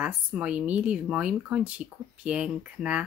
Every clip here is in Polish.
Was, moi mili, w moim kąciku piękna.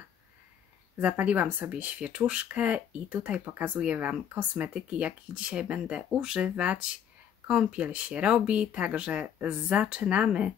Zapaliłam sobie świeczuszkę i tutaj pokazuję Wam kosmetyki, jakich dzisiaj będę używać. Kąpiel się robi, także zaczynamy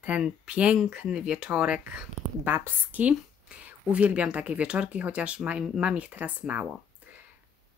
ten piękny wieczorek babski. Uwielbiam takie wieczorki, chociaż mam, ich teraz mało.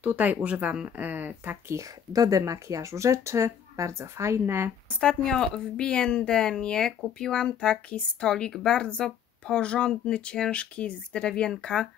Tutaj używam e, takich do demakijażu rzeczy, bardzo fajne. Ostatnio w B&M kupiłam taki stolik, bardzo porządny, ciężki, z drewienka.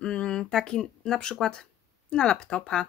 Mm, taki na przykład na laptopa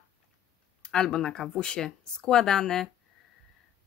albo na kawusie składany.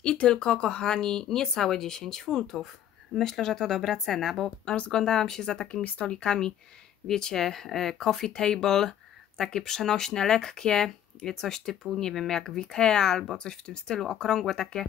I tylko, kochani, niecałe 10 funtów. Myślę, że to dobra cena, bo rozglądałam się za takimi stolikami, wiecie, e, coffee table, takie przenośne, lekkie, coś typu, nie wiem, jak w albo coś w tym stylu, okrągłe takie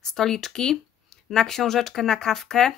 stoliczki na książeczkę, na kawkę.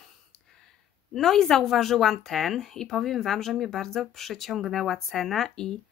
No i zauważyłam ten i powiem Wam, że mnie bardzo przyciągnęła cena i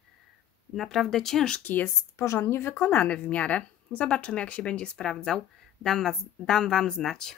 naprawdę ciężki jest, porządnie wykonany w miarę. Zobaczymy, jak się będzie sprawdzał. Dam, was, dam Wam znać.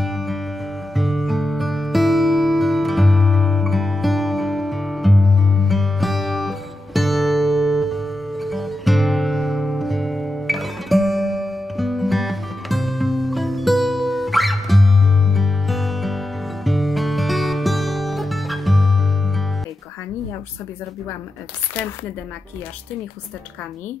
Już sobie zrobiłam e, wstępny demakijaż tymi chusteczkami.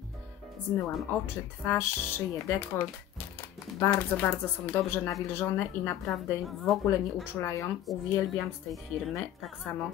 Zmyłam oczy, twarz, szyję, dekolt. Bardzo, bardzo są dobrze nawilżone i naprawdę w ogóle nie uczulają. Uwielbiam z tej firmy. Tak samo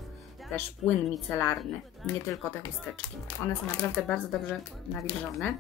też płyn micelarny, nie tylko te chusteczki. One są naprawdę bardzo dobrze nawilżone.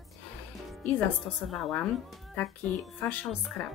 I zastosowałam taki facial scrub.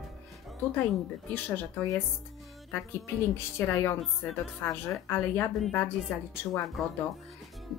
Tutaj niby pisze, że to jest taki peeling ścierający do twarzy, ale ja bym bardziej zaliczyła go do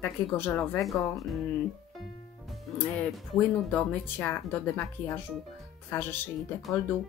takiego żelowego mm, y, płynu do mycia, do demakijażu twarzy, szyi, dekoldu,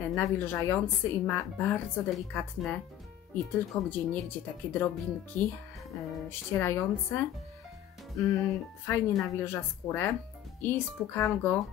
y, nawilżający i ma bardzo delikatne i tylko gdzie niegdzie takie drobinki y, ścierające. Mm, fajnie nawilża skórę i spłukałam go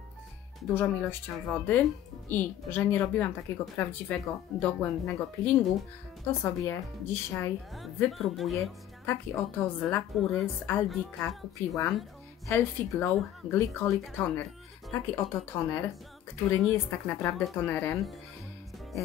dużą ilością wody i że nie robiłam takiego prawdziwego, dogłębnego peelingu, to sobie dzisiaj wypróbuję taki oto z Lakury z Aldika kupiłam Healthy Glow Glycolic Toner. Taki oto toner, który nie jest tak naprawdę tonerem. Yy,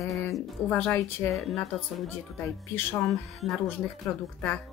uważajcie na to, co ludzie tutaj piszą na różnych produktach.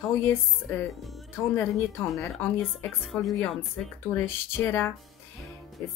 To jest yy, toner, nie toner, on jest eksfoliujący, który ściera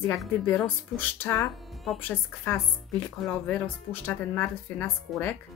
jak gdyby rozpuszcza poprzez kwas glikolowy, rozpuszcza ten martwy naskórek.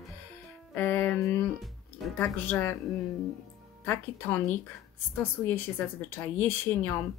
Także mm, taki tonik stosuje się zazwyczaj jesienią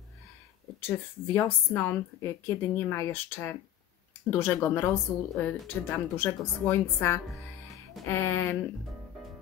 czy wiosną, y, kiedy nie ma jeszcze dużego mrozu y, czy tam dużego słońca.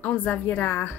On zawiera y,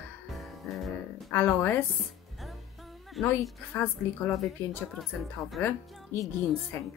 aloes, no i kwas glikolowy 5% i ginseng.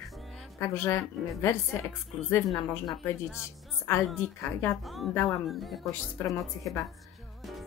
Także wersja ekskluzywna, można powiedzieć, z Aldika. Ja dałam jakoś z promocji chyba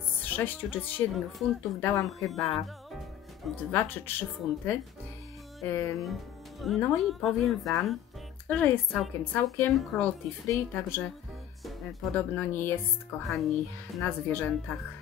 z 6 czy z 7 funtów, dałam chyba 2 czy 3 funty. No i powiem Wam, że jest całkiem, całkiem cruelty free, także e, podobno nie jest, kochani, na zwierzętach,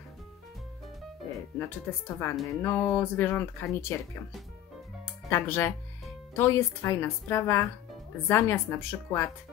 znaczy testowany. No, zwierzątka nie cierpią. Także to jest fajna sprawa. Zamiast na przykład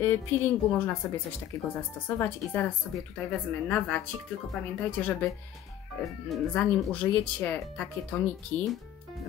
y, peelingu można sobie coś takiego zastosować i zaraz sobie tutaj wezmę na wacik, tylko pamiętajcie, żeby y, zanim użyjecie takie toniki,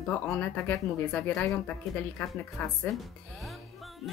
bo one, tak jak mówię, zawierają takie delikatne kwasy.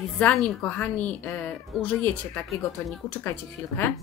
I zanim, kochani, y, użyjecie takiego toniku, czekajcie chwilkę,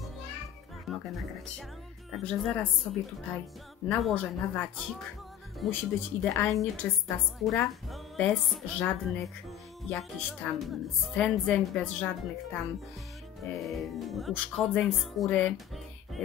mogę nagrać. Także zaraz sobie tutaj nałożę na wacik. Musi być idealnie czysta skóra, bez żadnych jakichś tam swędzeń, bez żadnych tam y, uszkodzeń skóry,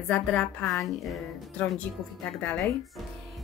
zadrapań, y, trądzików i tak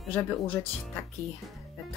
żeby użyć taki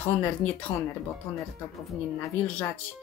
toner, nie toner, bo toner to powinien nawilżać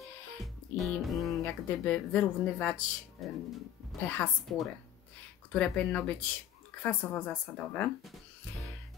i y, jak gdyby wyrównywać pH skóry, które powinno być kwasowo-zasadowe.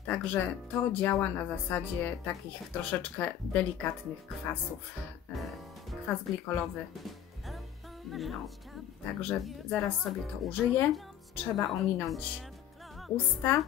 Także to działa na zasadzie takich troszeczkę delikatnych kwasów. E, kwas glikolowy. No, także zaraz sobie to użyję. Trzeba ominąć usta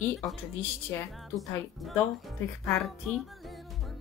i oczywiście tutaj do tych partii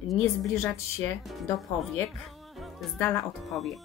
nie zbliżać się do powiek, z dala od powiek.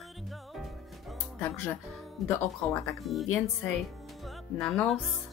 Także dookoła tak mniej więcej, na nos,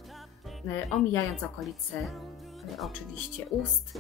omijając okolice oczywiście ust,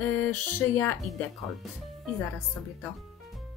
y, szyja i dekolt. I zaraz sobie to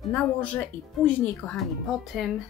nałożę i później, kochani, po tym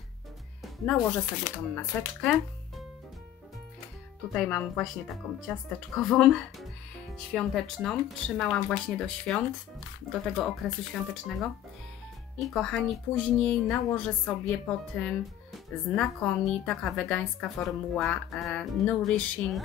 nałożę sobie tą maseczkę. Tutaj mam właśnie taką ciasteczkową, świąteczną. Trzymałam właśnie do świąt, do tego okresu świątecznego. I kochani, później nałożę sobie po tym znakomi, taka wegańska formuła e, Nourishing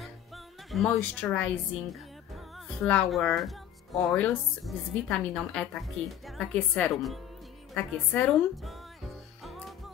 Moisturizing Flower Oils z witaminą E, taki, takie serum. Takie serum.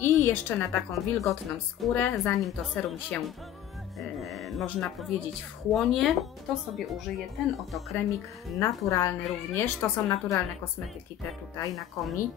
I jeszcze na taką wilgotną skórę, zanim to serum się, e, można powiedzieć, wchłonie, to sobie użyję ten oto kremik naturalny również. To są naturalne kosmetyki te tutaj na komi.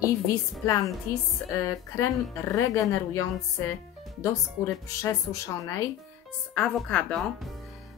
I Visplantis, e, krem regenerujący do skóry przesuszonej z awokado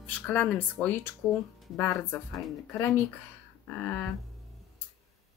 w szklanym słoiczku. Bardzo fajny kremik. E,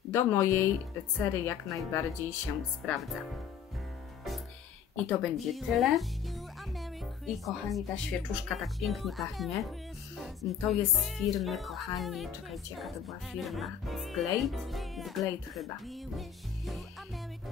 do mojej cery jak najbardziej się sprawdza. I to będzie tyle. I kochani, ta świeczuszka tak pięknie pachnie. To jest z firmy, kochani, czekajcie, jaka to była firma? Z Glade? Z Glade chyba.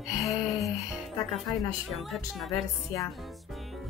Eee, taka fajna, świąteczna wersja.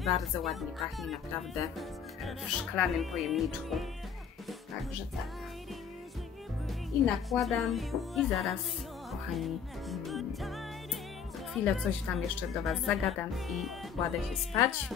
Bardzo ładnie pachnie, naprawdę w szklanym pojemniczku. Także tak. I nakładam i zaraz, kochani, chwilę coś tam jeszcze do Was zagadam i kładę się spać.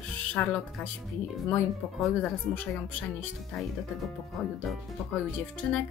Szarlotka y, śpi w moim pokoju, zaraz muszę ją przenieść tutaj do tego pokoju, do pokoju dziewczynek.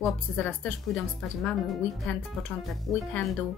Chłopcy zaraz też pójdą spać, mamy weekend, początek weekendu,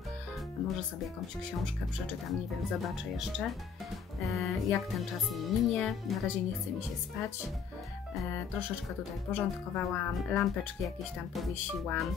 może sobie jakąś książkę przeczytam, nie wiem, zobaczę jeszcze. E, jak ten czas mi minie. Na razie nie chce mi się spać. E, troszeczkę tutaj porządkowałam, lampeczki jakieś tam powiesiłam,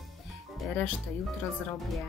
e, resztę jutro zrobię.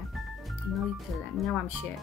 No i tyle. Miałam się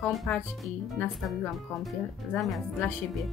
kąpać i nastawiłam kąpiel zamiast dla siebie,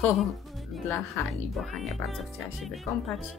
to dla Hani, bo Hania bardzo chciała się wykąpać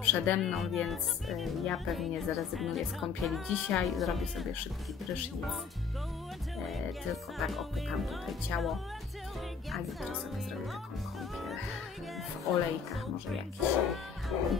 przede mną, więc ja pewnie zrezygnuję z kąpieli dzisiaj, zrobię sobie szybki prysznic, tylko tak opukam tutaj ciało a jutro sobie zrobię taką kąpiel w olejkach może jakiś.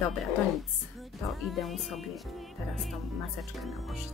Dobra, to nic. To idę sobie teraz tą maseczkę nałożyć.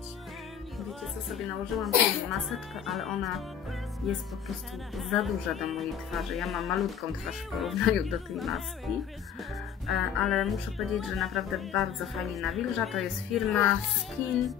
Wiecie co, sobie nałożyłam tą maseczkę, ale ona jest po prostu za duża do mojej twarzy. Ja mam malutką twarz w porównaniu do tej maski, e, ale muszę powiedzieć, że naprawdę bardzo fajnie nawilża. To jest firma Skin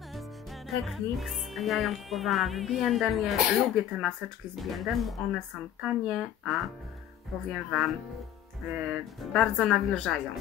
Technics. Ja ją kupowałam w B&M. Lubię te maseczki z B&M. One są tanie, a powiem Wam, yy, bardzo nawilżają.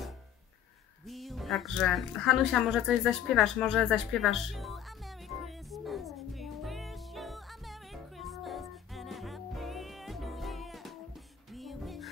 Także Hanusia, może coś zaśpiewasz? Może zaśpiewasz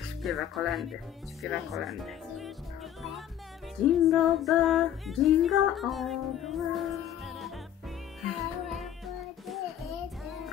śpiewa kolendy, śpiewa kolendy. Jingle bell, jingle all the way.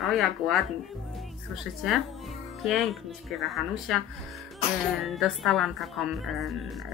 O, jak ładnie. Słyszycie? Pięknie śpiewa Hanusia. E, Dostałam taką e,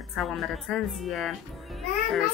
całą recenzję. Mama,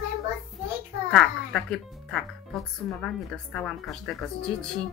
Rainbow Six. Tak, takie tak, podsumowanie dostałam każdego z dzieci.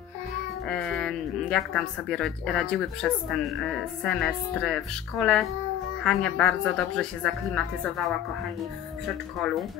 Jak tam sobie radziły przez ten e, semestr w szkole. Hania bardzo dobrze się zaklimatyzowała, kochani, w przedszkolu.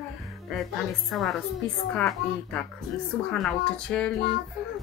E, Tam jest cała rozpiska i tak, słucha nauczycieli,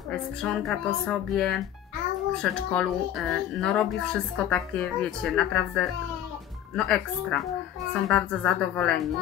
e, sprząta po sobie w przedszkolu, no robi wszystko takie, wiecie, naprawdę no ekstra. Są bardzo zadowoleni.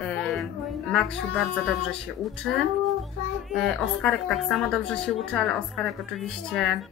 E, Maksiu bardzo dobrze się uczy. E, Oskarek tak samo dobrze się uczy, ale Oskarek oczywiście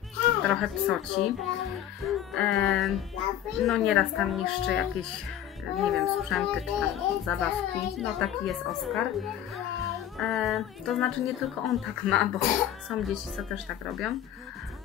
trochę psoci. E, No nieraz tam niszczy jakieś, nie wiem, sprzęty czy tam zabawki. No taki jest Oskar. To znaczy nie tylko on tak ma, bo są dzieci, co też tak robią.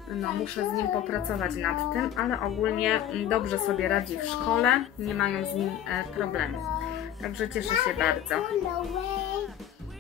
No muszę z nim popracować nad tym, ale ogólnie dobrze sobie radzi w szkole, nie mają z nim problemu. Także cieszę się bardzo.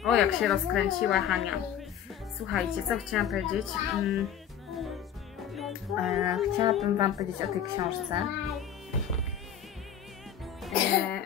O, jak się rozkręciła Hania. Słuchajcie, co chciałam powiedzieć? Mm, e, chciałabym Wam powiedzieć o tej książce. E,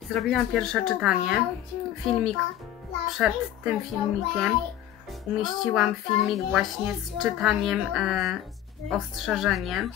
zrobiłam pierwsze czytanie. Filmik przed tym filmikiem umieściłam filmik właśnie z czytaniem e, ostrzeżenie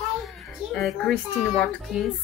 e, Christine Watkins.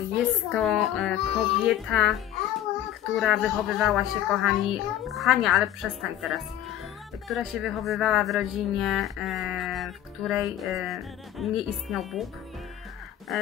Jest to e, kobieta, która wychowywała się, kochani, Hania, ale przestań teraz, która się wychowywała w rodzinie, e, w której e, nie istniał Bóg,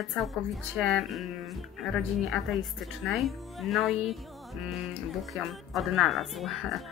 całkowicie mm, rodzinie ateistycznej, no i mm, Bóg ją odnalazł.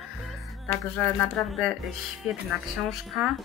Także naprawdę świetna książka.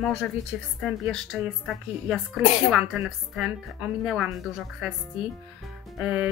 Może wiecie, wstęp jeszcze jest taki. Ja skróciłam ten wstęp, ominęłam dużo kwestii.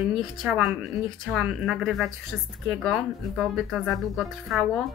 Nie chciałam, nie chciałam nagrywać wszystkiego, bo by to za długo trwało.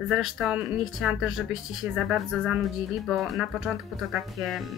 Zresztą nie chciałam też, żebyście się za bardzo zanudzili, bo na początku to takie, mm,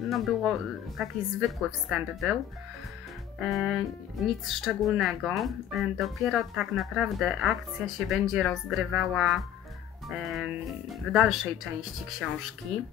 no było taki zwykły wstęp był. Nic szczególnego. Dopiero tak naprawdę akcja się będzie rozgrywała w dalszej części książki.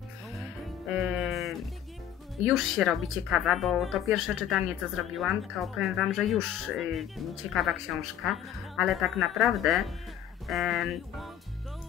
Już się robi ciekawa, bo to pierwsze czytanie, co zrobiłam, to powiem Wam, że już y, ciekawa książka, ale tak naprawdę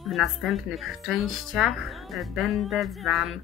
w następnych częściach e, będę Wam e,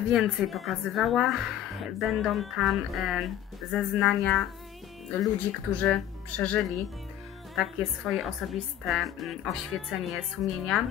więcej pokazywała. Będą tam e, zeznania ludzi, którzy przeżyli takie swoje osobiste mm, oświecenie sumienia,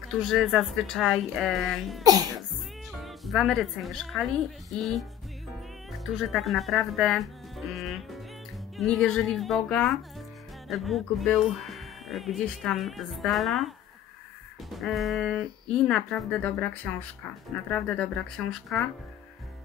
którzy zazwyczaj e, w Ameryce mieszkali i którzy tak naprawdę mm, nie wierzyli w Boga. Bóg był gdzieś tam z dala. Yy, I naprawdę dobra książka. Naprawdę dobra książka.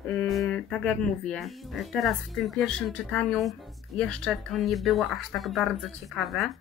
Yy, Tak jak mówię, teraz w tym pierwszym czytaniu jeszcze to nie było aż tak bardzo ciekawe.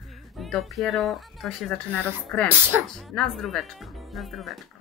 Dopiero to się zaczyna rozkręcać. Na zdróweczko, na zdróweczko.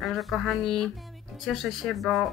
Także kochani, cieszę się, bo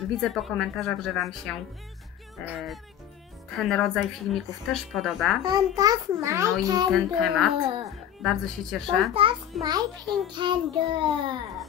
yy, widzę po komentarzach, że Wam się yy, ten rodzaj filmików też podoba. No i ten temat. Bardzo się cieszę.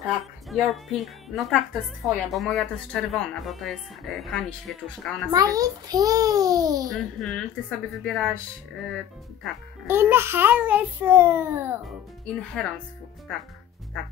Tak, your pink. No tak, to jest twoja, bo moja to jest czerwona, bo to jest e, Hani świeczuszka. Ona Mine sobie. is pink. Mhm, ty sobie wybieraś. e, tak. In the Harrisville. In Heron's Food, tak, tak.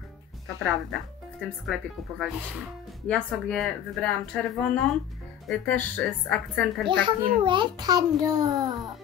To prawda. W tym sklepie kupowaliśmy. Ja sobie wybrałam czerwoną, e, też z akcentem have takim. a red candle.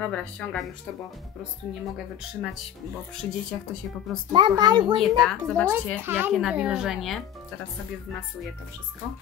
Dobra, ściągam już to, bo po prostu nie mogę wytrzymać, bo przy dzieciach to się po prostu kochani nie da. Zobaczcie, jakie nawilżenie. Teraz sobie wmasuję to wszystko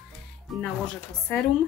i nałożę to serum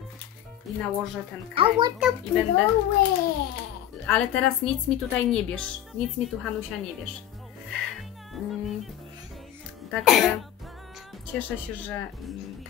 i nałożę ten krem. I będę... Ale teraz nic mi tutaj nie bierz. Nic mi tu Hanusia nie bierz. Mm, Także cieszę się, że mm,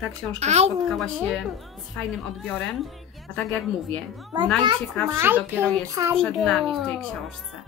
ta książka spotkała się z fajnym odbiorem. A tak jak mówię, najciekawsze dopiero jest przed nami w tej książce.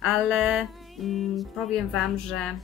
Ale mm, powiem Wam, że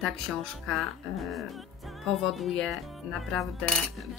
ta książka y, powoduje naprawdę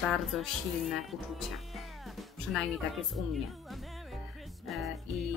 bardzo silne uczucia. Przynajmniej tak jest u mnie. E, I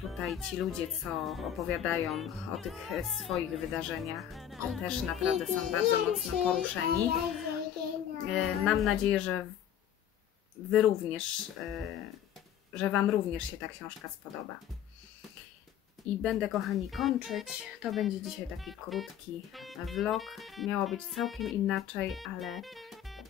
tutaj ci ludzie, co opowiadają o tych swoich wydarzeniach, też naprawdę są bardzo mocno poruszeni. E, Mam nadzieję, że Wy również, e, że Wam również się ta książka spodoba. I będę, kochani, kończyć. To będzie dzisiaj taki krótki vlog. Miało być całkiem inaczej, ale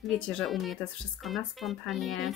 wiecie, że u mnie to jest wszystko na spontanie.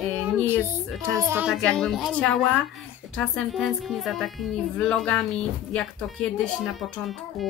E, Nie jest często tak, jakbym chciała. Czasem tęsknię za takimi vlogami, jak to kiedyś na początku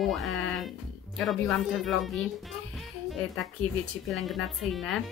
e, robiłam te vlogi, e, takie wiecie, pielęgnacyjne.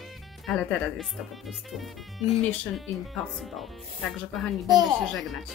Ale teraz jest to po prostu Mission Impossible. Także kochani, będę się żegnać.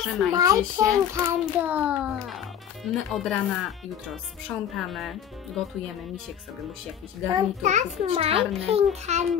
Trzymajcie się. My od rana jutro sprzątamy, gotujemy. Misiek sobie musi jakiś garnitur kupić czarny,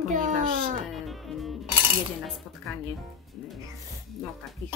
ponieważ mm, jedzie na spotkanie e, no, takich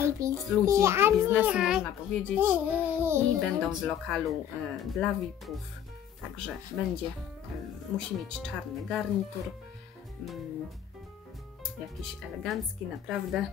ludzi biznesu, można powiedzieć. I będą w lokalu e, dla VIP-ów. Także będzie, musi mieć czarny garnitur. mm, Jakiś elegancki, naprawdę.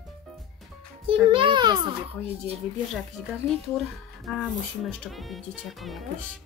Także jutro sobie pojedzie, wybierze jakiś garnitur, a musimy jeszcze kupić dzieciakom jakieś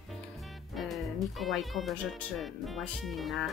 e, mikołajkowe rzeczy właśnie na e,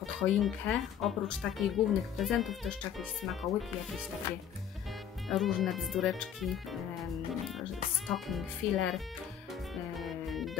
pod choinkę. Oprócz takich głównych prezentów to jeszcze jakieś smakołyki, jakieś takie różne bzdureczki, stocking filler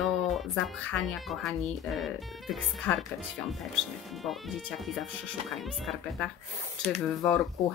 do zapchania, kochani, e, tych skarpet świątecznych, bo dzieciaki zawsze szukają w skarpetach czy w worku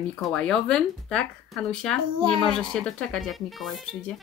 mikołajowym, tak, Hanusia? Nie Nie. możesz się doczekać, jak Mikołaj przyjdzie.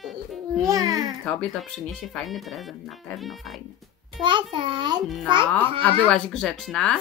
Mm, tobie to przyniesie fajny prezent, na pewno fajny. No, a byłaś grzeczna?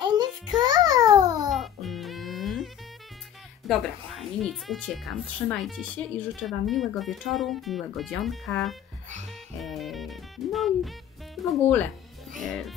And it's cool. Dobra, kochani, nic, uciekam. Trzymajcie się i życzę Wam miłego wieczoru, miłego dzionka. E, no i w ogóle e,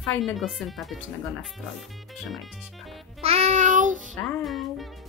fajnego, sympatycznego nastroju. Trzymajcie się. Pa. Bye. Bye.